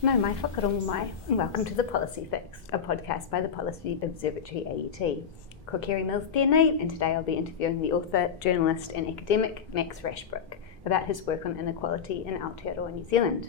No mai whakarongo mai, and welcome to The Policy Fix, a podcast by the Policy Observatory AUT. Ko Keri Mills tēnei, and today I'll be interviewing the author, journalist and academic Max Rashbrooke about his work on inequality in Aotearoa, New Zealand.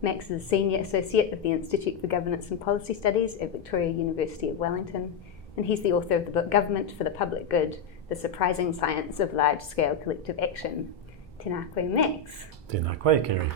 Max is a Senior Associate of the Institute for Governance and Policy Studies at Victoria University of Wellington, and he's the author of the book Government for the Public Good The Surprising Science of Large Scale Collective Action. Tēnā koe, Max. Tēnā koe, Keri.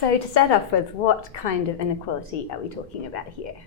So, to start off with, what kind of inequality are we talking about here?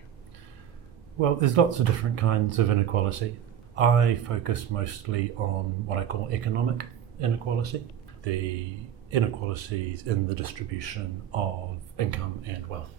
Well, there's lots of different kinds of inequality. I focus mostly on what I call economic inequality, the inequalities in the distribution of income and wealth.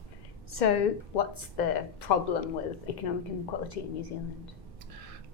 So, what's the problem with economic inequality in New Zealand?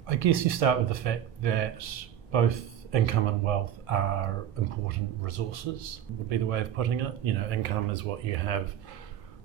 I guess you start with the fact that both income and wealth are important resources, would be the way of putting it. You know, income is what you have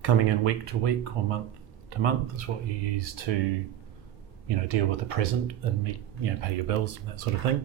coming in week to week or month to month, It's what you use to, you know, deal with the present and meet, you know, pay your bills and that sort of thing.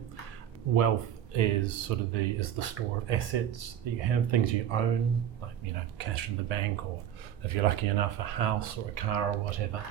Wealth is sort of the is the store of assets that you have, things you own, like you know, cash in the bank, or if you're lucky enough, a house or a car or whatever.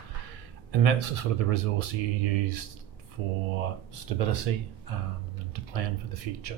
And that's sort of the resource you use for stability um, and to plan for the future.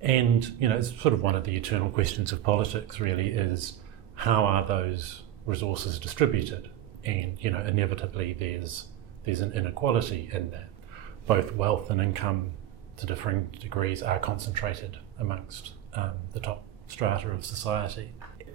And you know, it's sort of one of the eternal questions of politics. Really, is how are those resources distributed? And you know, inevitably, there's there's an inequality in that. Both wealth and income, to differing degrees, are concentrated amongst um, the top strata of society.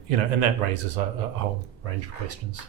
You know, and that raises a, a whole range of questions.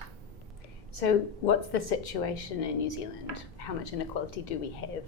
So, what's the situation in New Zealand? How much inequality do we have?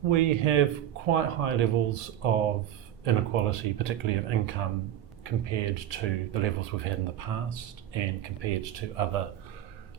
We have quite high levels of inequality, particularly of income, compared to the levels we've had in the past and compared to other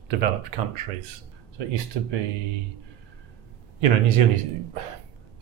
developed countries. So, it used to be, you know, New Zealand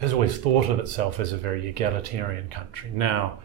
has always thought of itself as a very egalitarian country. Now,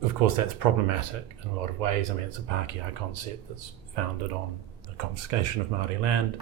of course, that's problematic in a lot of ways. I mean, it's a Pākehā concept that's founded on confiscation of Māori land.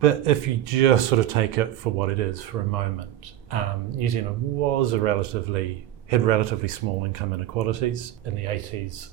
But if you just sort of take it for what it is for a moment, um, New Zealand was a relatively had relatively small income inequalities in the 80s.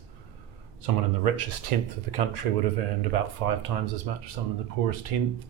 Someone in the richest tenth of the country would have earned about five times as much as someone in the poorest tenth.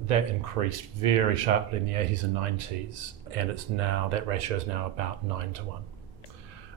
That increased very sharply in the 80s and 90s, and it's now that ratio is now about nine to one.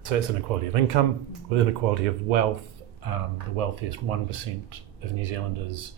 So that's inequality of income. With inequality of wealth, um, the wealthiest 1% of New Zealanders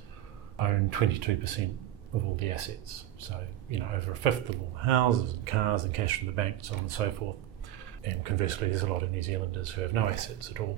own 22% of all the assets. So, you know, over a fifth of all the houses and cars and cash from the bank, so on and so forth. And conversely, there's a lot of New Zealanders who have no assets at all,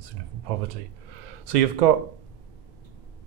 significant poverty. So you've got,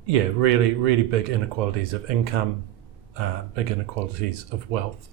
yeah, really, really big inequalities of income, uh, big inequalities of wealth.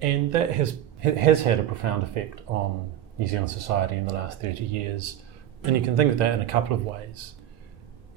And that has, has had a profound effect on New Zealand society in the last 30 years. And you can think of that in a couple of ways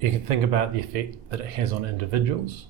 you can think about the effect that it has on individuals,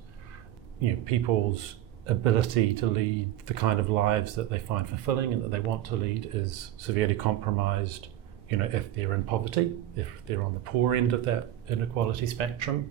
you know, people's ability to lead the kind of lives that they find fulfilling and that they want to lead is severely compromised, you know, if they're in poverty, if they're on the poor end of that inequality spectrum.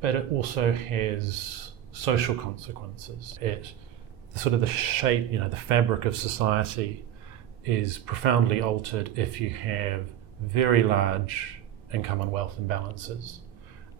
But it also has social consequences. It sort of the shape, you know, the fabric of society is profoundly altered if you have very large and wealth imbalances,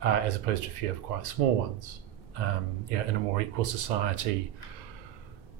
uh, as opposed to a few of quite small ones. Um, you know, in a more equal society,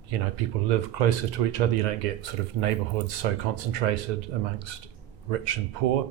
you know, people live closer to each other. You don't get sort of neighbourhoods so concentrated amongst rich and poor.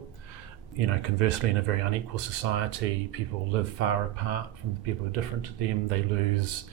You know, conversely, in a very unequal society, people live far apart from the people who are different to them. They lose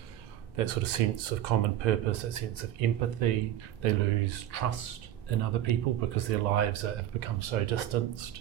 that sort of sense of common purpose, that sense of empathy. They lose trust in other people because their lives have become so distanced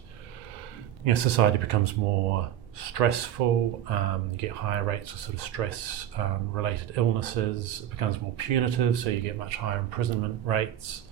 you know, society becomes more stressful, um, you get higher rates of sort of stress um, related illnesses, it becomes more punitive, so you get much higher imprisonment rates.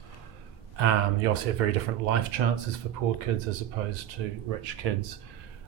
Um, you also have very different life chances for poor kids as opposed to rich kids.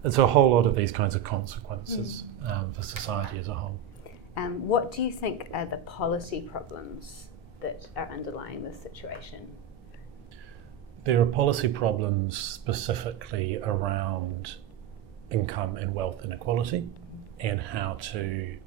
And so a whole lot of these kinds of consequences mm. for society as a whole. Um, what do you think are the policy problems that are underlying this situation? There are policy problems specifically around income and wealth inequality and how to,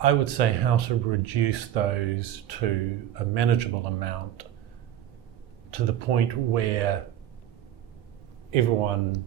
I would say, how to reduce those to a manageable amount to the point where everyone,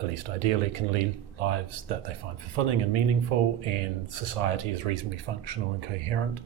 at least ideally, can lead lives that they find fulfilling and meaningful, and society is reasonably functional and coherent.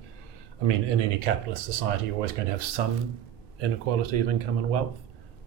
I mean, in any capitalist society, you're always going to have some inequality of income and wealth,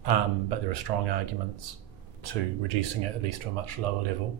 um, but there are strong arguments to reducing it at least to a much lower level.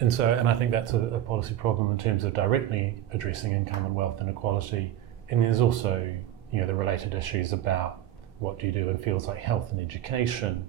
And so, and I think that's a, a policy problem in terms of directly addressing income and wealth inequality. And there's also, you know, the related issues about what do you do in fields like health and education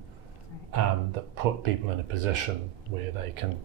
um, that put people in a position where they can,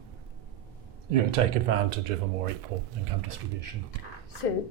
you know, take advantage of a more equal income distribution. So,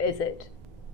is it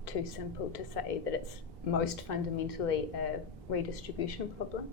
too simple to say that it's most fundamentally a redistribution problem?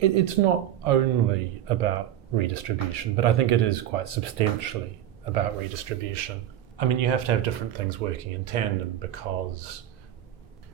It, it's not only about redistribution, but I think it is quite substantially about redistribution. I mean, you have to have different things working in tandem because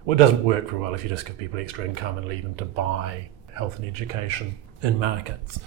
well, it doesn't work very well if you just give people extra income and leave them to buy health and education in markets.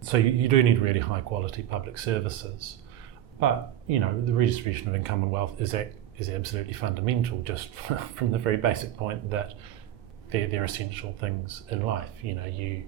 So you, you do need really high quality public services. But, you know, the redistribution of income and wealth is, a, is absolutely fundamental just from the very basic point that they're, they're essential things in life. You know, you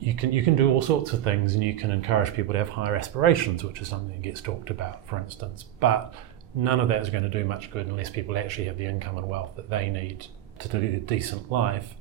you can you can do all sorts of things and you can encourage people to have higher aspirations, which is something that gets talked about, for instance. But none of that is going to do much good unless people actually have the income and wealth that they need to do a decent life.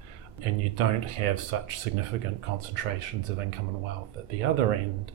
And you don't have such significant concentrations of income and wealth at the other end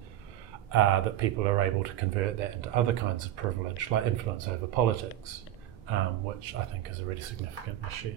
uh, that people are able to convert that into other kinds of privilege, like influence over politics, um, which I think is a really significant issue.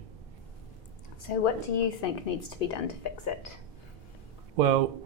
So, what do you think needs to be done to fix it? Well,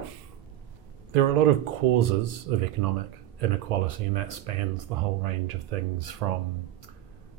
there are a lot of causes of economic inequality, and that spans the whole range of things from,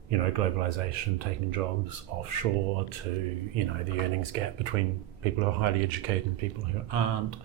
you know, globalization taking jobs offshore to, you know, the earnings gap between people who are highly educated and people who aren't,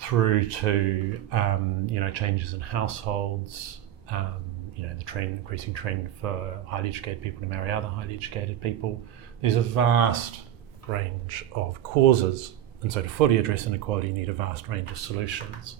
through to, um, you know, changes in households, um, you know, the trend, increasing trend for highly educated people to marry other highly educated people. There's a vast range of causes and so to fully address inequality, you need a vast range of solutions.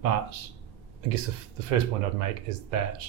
But I guess the first point I'd make is that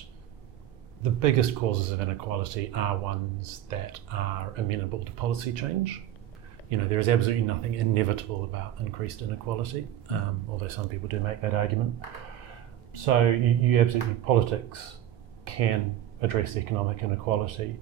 the biggest causes of inequality are ones that are amenable to policy change. You know, there is absolutely nothing inevitable about increased inequality, um, although some people do make that argument. So you, you absolutely, politics can address economic inequality.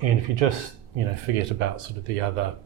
And if you just, you know, forget about sort of the other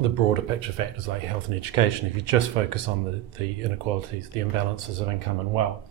the broader picture factors like health and education, if you just focus on the, the inequalities, the imbalances of income and wealth,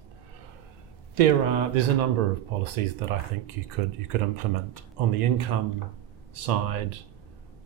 there are there's a number of policies that I think you could you could implement. On the income side,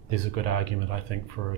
there's a good argument I think for a,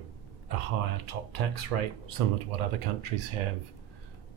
a higher top tax rate, similar to what other countries have.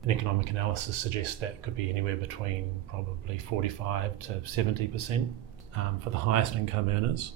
An economic analysis suggests that could be anywhere between probably 45 to 70 percent um, for the highest income earners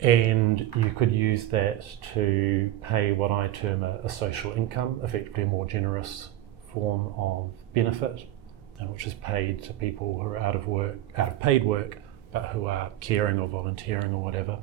and you could use that to pay what I term a, a, social income, effectively a more generous form of benefit, and which is paid to people who are out of work, out of paid work, but who are caring or volunteering or whatever.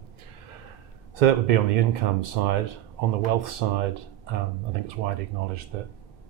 So that would be on the income side. On the wealth side, um, I think it's widely acknowledged that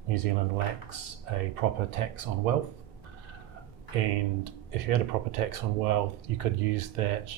New Zealand lacks a proper tax on wealth. And if you had a proper tax on wealth, you could use that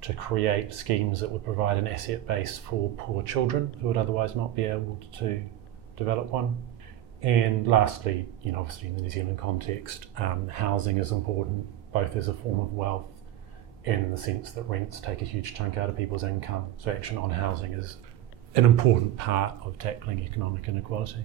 to create schemes that would provide an asset base for poor children who would otherwise not be able to develop one. And lastly, you know, obviously in the New Zealand context, um, housing is important both as a form of wealth in the sense that rents take a huge chunk out of people's income. So action on housing is an important part of tackling economic inequality.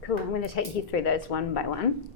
Cool. I'm going to take you through those one by one.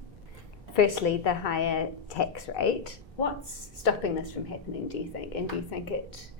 Firstly, the higher tax rate. What's stopping this from happening, do you think? And do you think it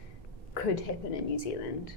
could happen in New Zealand?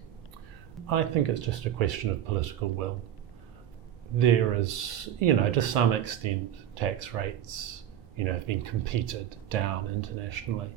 I think it's just a question of political will. There is, you know, to some extent, tax rates, you know, have been competed down internationally.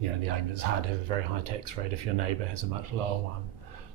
You know, the aim is hard to have a very high tax rate if your neighbour has a much lower one.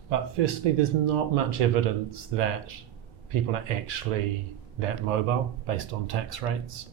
But firstly, there's not much evidence that people are actually that mobile based on tax rates.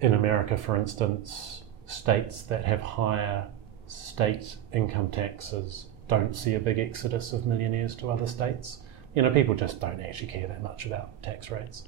In America, for instance, states that have higher state income taxes don't see a big exodus of millionaires to other states. You know, people just don't actually care that much about tax rates.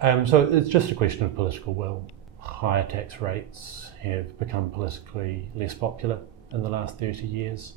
Um, so it's just a question of political will. Higher tax rates have become politically less popular in the last 30 years.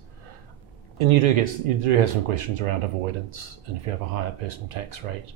And you do get you do have some questions around avoidance, and if you have a higher personal tax rate,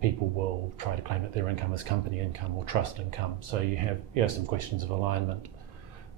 people will try to claim that their income is company income or trust income. So you have you have some questions of alignment.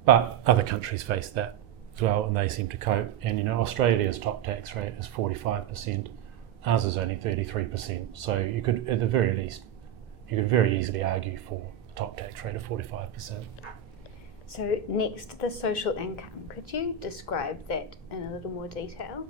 But other countries face that as well, and they seem to cope. And you know, Australia's top tax rate is forty five percent. Ours is only thirty three percent. So you could, at the very least, you could very easily argue for top tax rate of forty five percent. So next, the social income. Could you describe that in a little more detail?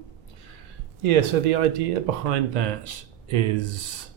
Yeah. So the idea behind that is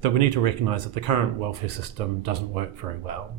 that we need to recognise that the current welfare system doesn't work very well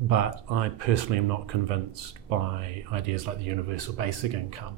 but I personally am not convinced by ideas like the universal basic income.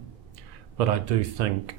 But I do think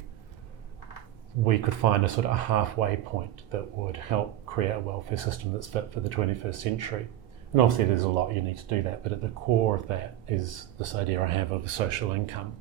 we could find a sort of a halfway point that would help create a welfare system that's fit for the 21st century. And obviously, there's a lot you need to do that, but at the core of that is this idea I have of a social income.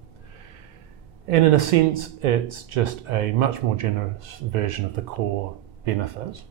And in a sense, it's just a much more generous version of the core benefit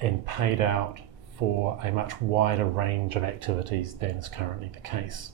and paid out for a much wider range of activities than is currently the case.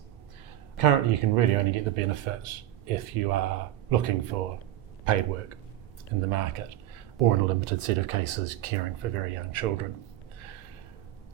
Currently, you can really only get the benefit if you are looking for paid work in the market or in a limited set of cases caring for very young children.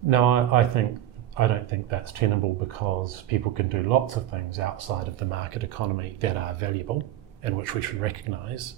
Now, I, I think I don't think that's tenable because people can do lots of things outside of the market economy that are valuable and which we should recognise.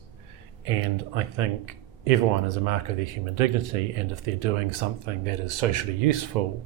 And I think everyone is a mark of their human dignity, and if they're doing something that is socially useful,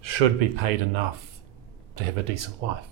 should be paid enough to have a decent life.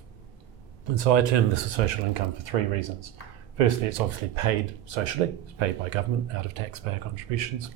And so I term this a social income for three reasons. Firstly, it's obviously paid socially, it's paid by government out of taxpayer contributions.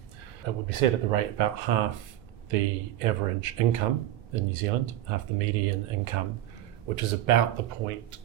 It would be set at the rate about half the average income in New Zealand, half the median income, which is about the point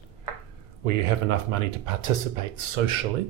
where you have enough money to participate socially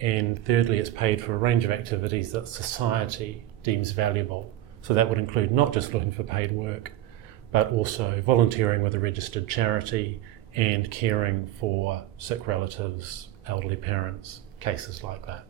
and thirdly, it's paid for a range of activities that society deems valuable. So that would include not just looking for paid work, but also volunteering with a registered charity and caring for sick relatives, elderly parents, cases like that.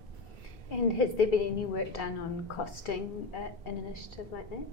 And has there been any work done on costing uh, an initiative like that?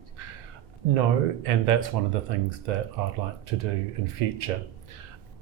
No, and that's one of the things that I'd like to do in future.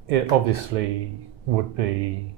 It obviously would be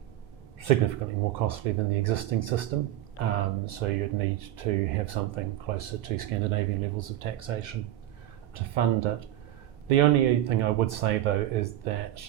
significantly more costly than the existing system. Um, so you'd need to have something closer to Scandinavian levels of taxation to fund it. The only thing I would say though is that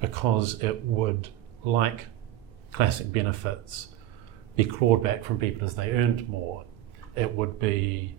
because it would, like classic benefits, be clawed back from people as they earned more, it would be,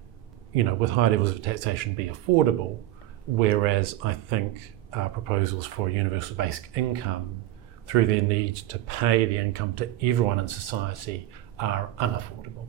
you know, with high levels of taxation, be affordable. Whereas I think proposals for universal basic income through their need to pay the income to everyone in society are unaffordable.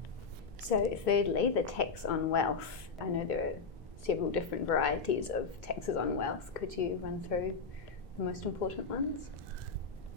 So, thirdly, the tax on wealth. I know there are several different varieties of taxes on wealth. Could you run through the most important ones?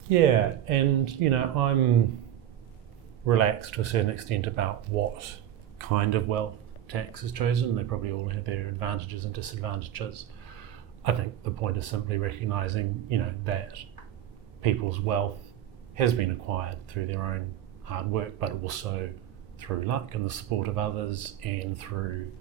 Yeah, and you know, I'm relaxed to a certain extent about what kind of wealth tax is chosen. They probably all have their advantages and disadvantages. I think the point is simply recognizing, you know, that people's wealth has been acquired through their own hard work, but also through luck and the support of others, and through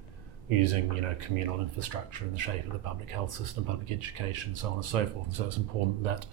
using you know communal infrastructure in the shape of the public health system, public education, so on and so forth. And so it's important that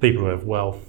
people who have wealth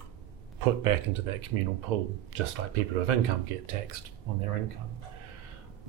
put back into that communal pool, just like people who have income get taxed on their income.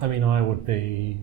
I mean, I would be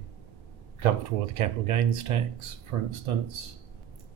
comfortable with the capital gains tax, for instance.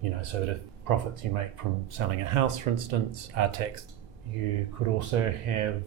You know, so that if profits you make from selling a house, for instance, are taxed. You could also have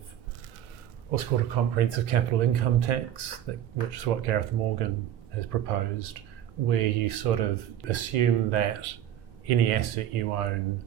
what's called a comprehensive capital income tax, which is what Gareth Morgan has proposed, where you sort of assume that any asset you own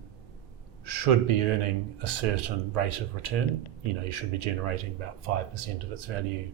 should be earning a certain rate of return. You know, you should be generating about 5% of its value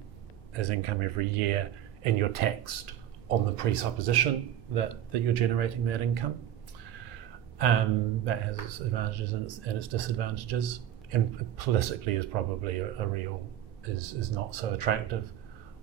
as income every year, and you're taxed on the presupposition that, that you're generating that income. Um, that has its advantages and its, and its disadvantages. And politically is probably a, a, real is is not so attractive.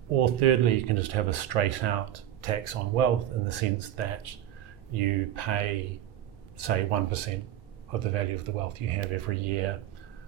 Or thirdly, you can just have a straight out tax on wealth in the sense that you pay, say, one percent of the value of the wealth you have every year,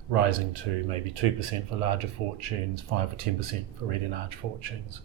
rising to maybe two percent for larger fortunes, five or ten percent for really large fortunes.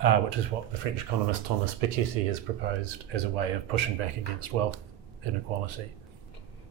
Uh, which is what the French economist Thomas Piketty has proposed as a way of pushing back against wealth inequality.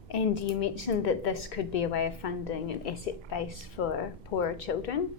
And you mentioned that this could be a way of funding an asset base for poorer children.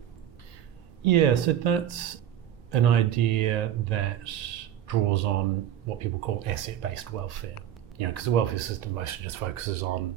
Yeah, so that's an idea that draws on what people call asset based welfare. You know, because the welfare system mostly just focuses on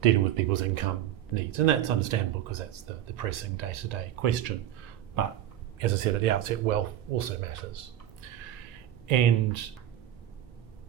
dealing with people's income needs, and that's understandable because that's the, the pressing day to day question. But as I said at the outset, wealth also matters. And,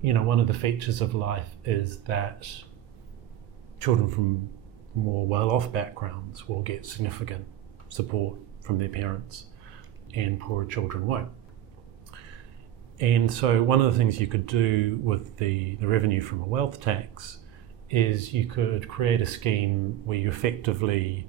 you know, one of the features of life is that children from more well off backgrounds will get significant support from their parents, and poorer children won't. And so, one of the things you could do with the, the revenue from a wealth tax is you could create a scheme where you effectively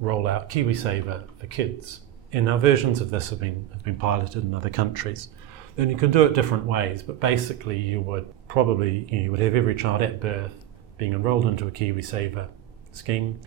roll out KiwiSaver for kids. And now versions of this have been have been piloted in other countries. And you can do it different ways, but basically you would probably you, know, you would have every child at birth being enrolled into a KiwiSaver scheme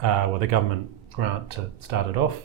uh, with a government grant to start it off.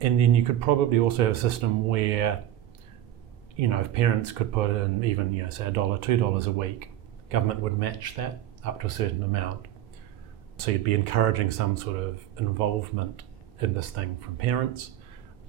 And then you could probably also have a system where, you know, if parents could put in even, you know, say a dollar, two dollars a week, government would match that up to a certain amount. So you'd be encouraging some sort of involvement in this thing from parents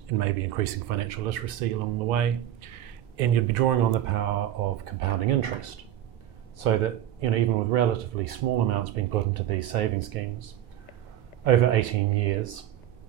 and maybe increasing financial literacy along the way. And you'd be drawing on the power of compounding interest so that you know even with relatively small amounts being put into these saving schemes over 18 years,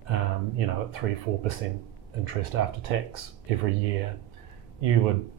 um, you know at three four percent interest after tax every year, you would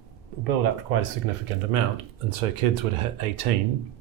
build up quite a significant amount, and so kids would hit 18,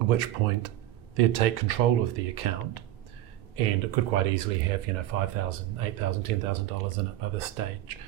at which point they'd take control of the account, and it could quite easily have you know five thousand, eight thousand, ten thousand dollars in it by this stage.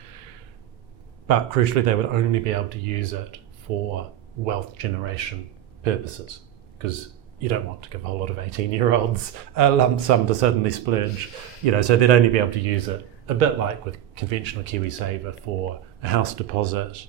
But crucially, they would only be able to use it for wealth generation purposes because you don't want to give a whole lot of 18 year olds a lump sum to suddenly splurge. You know, so they'd only be able to use it a bit like with conventional KiwiSaver for a house deposit,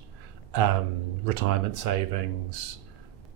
um, retirement savings.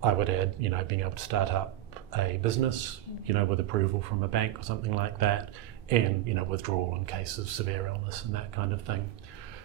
I would add, you know, being able to start up a business, you know, with approval from a bank or something like that, and, you know, withdrawal in case of severe illness and that kind of thing.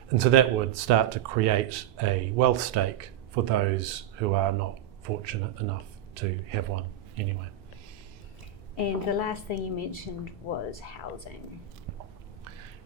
And so that would start to create a wealth stake for those who are not fortunate enough to have one anyway. And the last thing you mentioned was housing.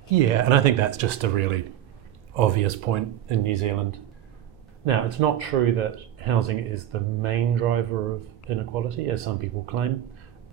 Yeah, and I think that's just a really obvious point in New Zealand. Now, it's not true that housing is the main driver of inequality, as some people claim.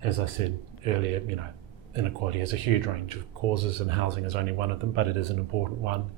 As I said earlier, you know, inequality has a huge range of causes, and housing is only one of them, but it is an important one.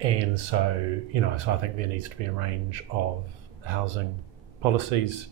And so, you know, so I think there needs to be a range of housing policies,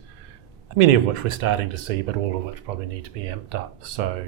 many of which we're starting to see, but all of which probably need to be amped up. So,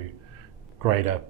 greater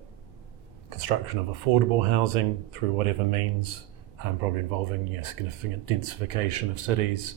construction of affordable housing through whatever means, um, probably involving you know, significant densification of cities,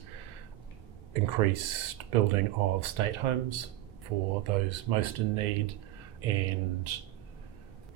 increased building of state homes for those most in need, and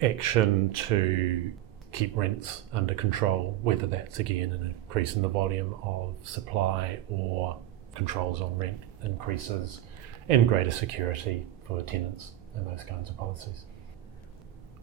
action to keep rents under control, whether that's again an increase in the volume of supply or controls on rent increases, and greater security for tenants and those kinds of policies.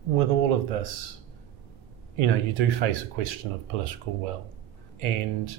With all of this, you know, you do face a question of political will, and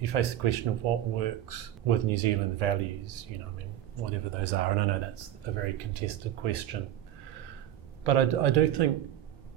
you face the question of what works with New Zealand values, you know, I mean, whatever those are, and I know that's a very contested question. But I, I do think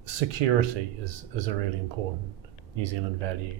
security is, is a really important New Zealand value.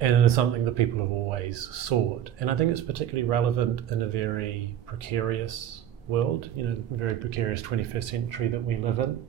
And it is something that people have always sought. And I think it's particularly relevant in a very precarious world, you know, very precarious 21st century that we live in.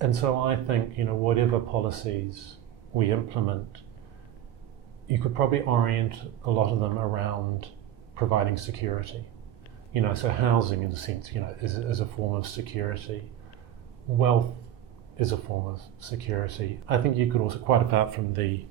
And so I think, you know, whatever policies we implement, you could probably orient a lot of them around providing security. You know, so housing, in a sense, you know, is, is a form of security. Wealth is a form of security. I think you could also, quite apart from the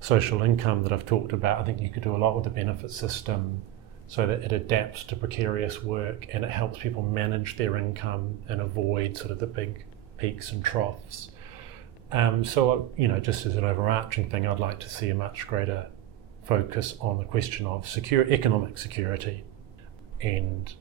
social income that I've talked about, I think you could do a lot with the benefit system so that it adapts to precarious work and it helps people manage their income and avoid sort of the big peaks and troughs. Um, so, you know, just as an overarching thing, I'd like to see a much greater focus on the question of secure economic security and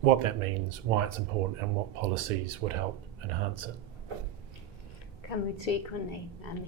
what that means, why it's important, and what policies would help enhance it. Ka mutu i konei, Anna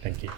Thank you.